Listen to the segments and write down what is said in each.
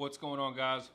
What's going on, guys?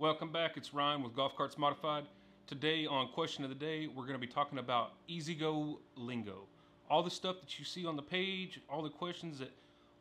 Welcome back. It's Ryan with Golf Carts Modified. Today on Question of the Day, we're going to be talking about E-Z-GO lingo. All the stuff that you see on the page, all the questions that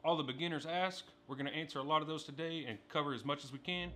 all the beginners ask, we're going to answer a lot of those today and cover as much as we can.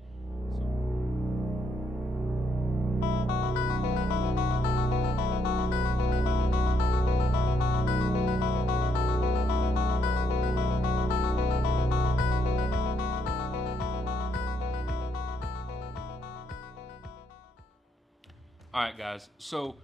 All right, guys. So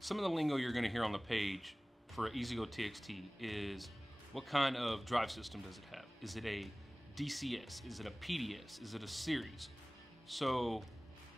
some of the lingo you're going to hear on the page for E-Z-GO TXT is what kind of drive system does it have? Is it a DCS? Is it a PDS? Is it a series? So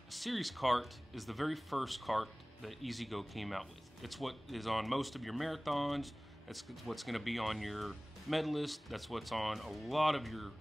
a series cart is the very first cart that E-Z-GO came out with. It's what is on most of your marathons. That's what's going to be on your medalist. That's what's on a lot of your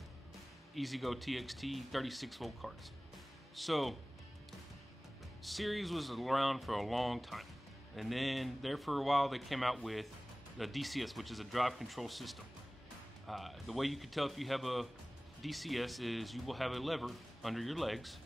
E-Z-GO TXT 36 volt carts. So series was around for a long time. And then there for a while they came out with the DCS, which is a drive control system. Uh, the way you can tell if you have a DCS is you will have a lever under your legs,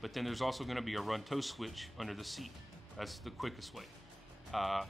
but then there's also going to be a run tow switch under the seat. That's the quickest way. Uh,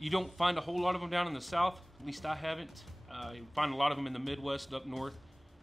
you don't find a whole lot of them down in the south, at least I haven't. Uh, you find a lot of them in the Midwest, up north.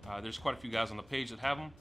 Uh, there's quite a few guys on the page that have them.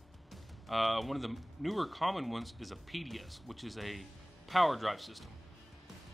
Uh, one of the newer common ones is a PDS, which is a power drive system.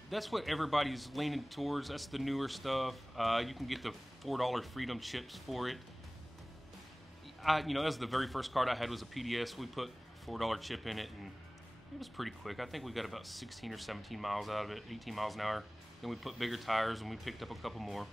That's what everybody's leaning towards. That's the newer stuff. Uh, you can get the $4 Freedom chips for it. I, you know, that's the very first card I had was a PDS. We put $4 chip in it and it was pretty quick. I think we got about 16 or 17 miles out of it, 18 miles an hour. Then we put bigger tires and we picked up a couple more.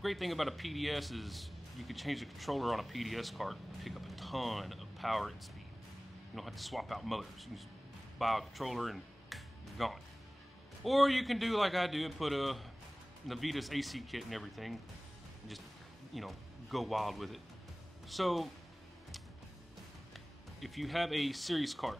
Great thing about a PDS is you can change the controller on a PDS cart and pick up a ton power and speed. You don't have to swap out motors. You just buy a controller and you're gone. Or you can do like I do and put a Navitas AC kit and everything and just, you know, go wild with it. So if you have a series cart,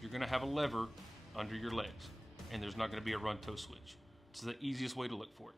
you're gonna have a lever under your legs and there's not gonna be a run tow switch. It's the easiest way to look for it.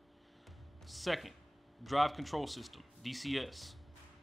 Second, drive control system, DCS.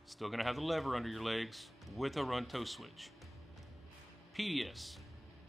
Still gonna have the lever under your legs with a run tow switch. PDS.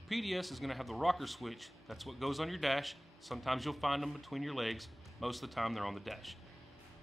PDS is gonna have the rocker switch. That's what goes on your dash. Sometimes you'll find them between your legs. Most of the time they're on the dash.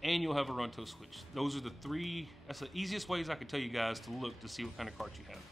And you'll have a run toe switch. Those are the three, that's the easiest ways I can tell you guys to look to see what kind of cart you have.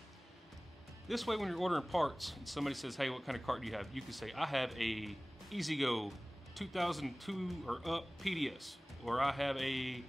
This way when you're ordering parts and somebody says, hey, what kind of cart do you have? You can say, I have a E-Z-GO 2002 or up PDS, or I have a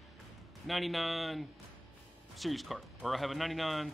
99 series cart, or I have a 99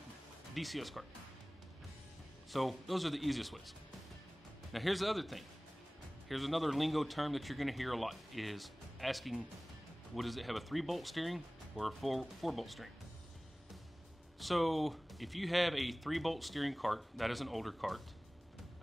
DCS cart. So those are the easiest ways. Now here's the other thing. Here's another lingo term that you're gonna hear a lot is asking, what does it have a three bolt steering or a four, four bolt steering? So if you have a three bolt steering cart, that is an older cart,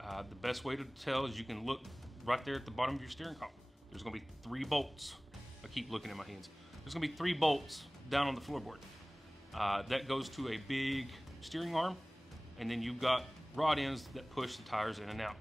uh, the best way to tell is you can look right there at the bottom of your steering column. There's gonna be three bolts. I keep looking at my hands. There's gonna be three bolts down on the floorboard. Uh, that goes to a big steering arm, and then you've got rod ends that push the tires in and out.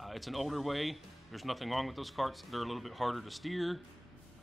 Uh, it's an older way. There's nothing wrong with those carts. They're a little bit harder to steer.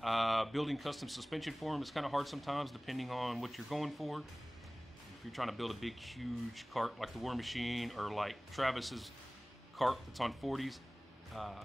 Uh, building custom suspension for them is kind of hard sometimes depending on what you're going for. If you're trying to build a big, huge cart like the War Machine or like Travis's cart that's on 40s, uh,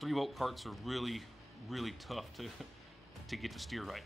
three volt carts are really, really tough to, to get to steer right.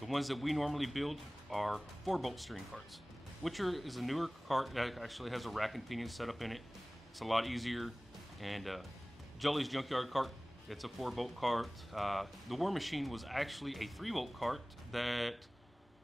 The ones that we normally build are four bolt steering carts. Witcher is a newer cart that actually has a rack and pinion setup in it. It's a lot easier. And uh, Jolly's Junkyard cart, it's a four bolt cart. Uh, the War Machine was actually a three bolt cart that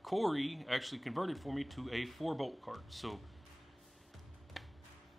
Corey actually converted for me to a four bolt cart. So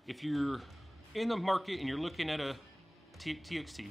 if you're in the market and you're looking at a T TXT,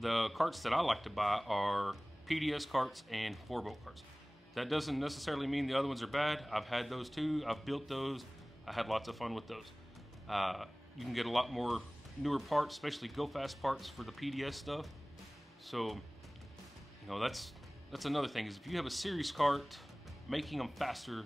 the carts that I like to buy are PDS carts and four bolt carts. That doesn't necessarily mean the other ones are bad. I've had those too. I've built those. I had lots of fun with those. Uh, you can get a lot more newer parts, especially go fast parts for the PDS stuff. So, you know, that's that's another thing is if you have a series cart, making them faster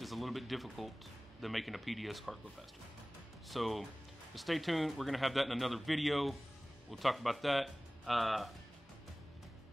is a little bit difficult than making a PDS cart go faster. So stay tuned. We're gonna have that in another video. We'll talk about that. Uh,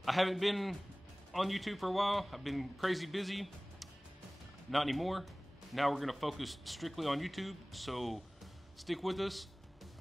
I haven't been on YouTube for a while. I've been crazy busy. not anymore. Now we're gonna focus strictly on YouTube, so stick with us.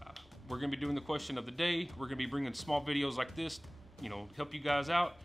Uh, we're gonna be doing the question of the day. We're gonna be bringing small videos like this, you know, help you guys out.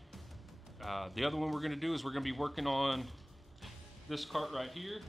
Uh, the other one we're gonna do is we're gonna be working on this cart right here.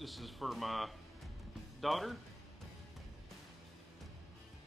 This is for my daughter.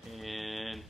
And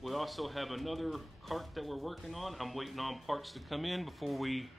we also have another cart that we're working on. I'm waiting on parts to come in before we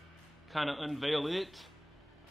kind of unveil it.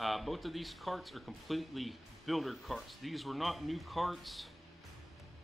Uh, both of these carts are completely builder carts. These were not new carts.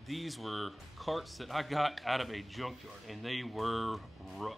These were carts that I got out of a junkyard and they were rough.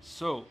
So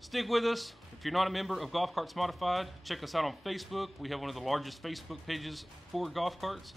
stick with us. If you're not a member of Golf Carts Modified, check us out on Facebook. We have one of the largest Facebook pages for golf carts.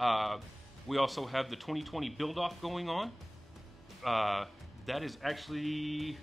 Uh, we also have the 2020 build off going on. Uh, that is actually,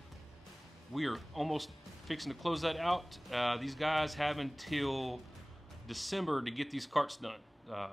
we are almost fixing to close that out. Uh, these guys have until December to get these carts done. Uh,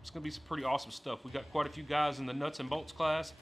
it's going to be some pretty awesome stuff. We got quite a few guys in the nuts and bolts class,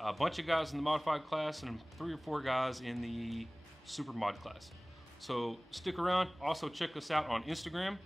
a bunch of guys in the modified class, and three or four guys in the super mod class. So stick around. Also check us out on Instagram.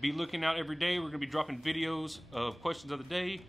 Be looking out every day. We're going to be dropping videos of questions of the day,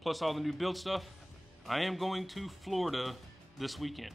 plus all the new build stuff. I am going to Florida this weekend,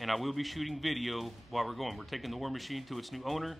and I will be shooting video while we're going. We're taking the War Machine to its new owner,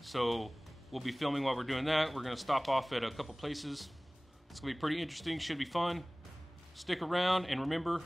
so we'll be filming while we're doing that. We're going to stop off at a couple places. It's going to be pretty interesting. Should be fun. Stick around, and remember,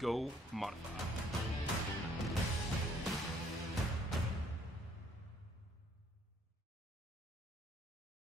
go modify.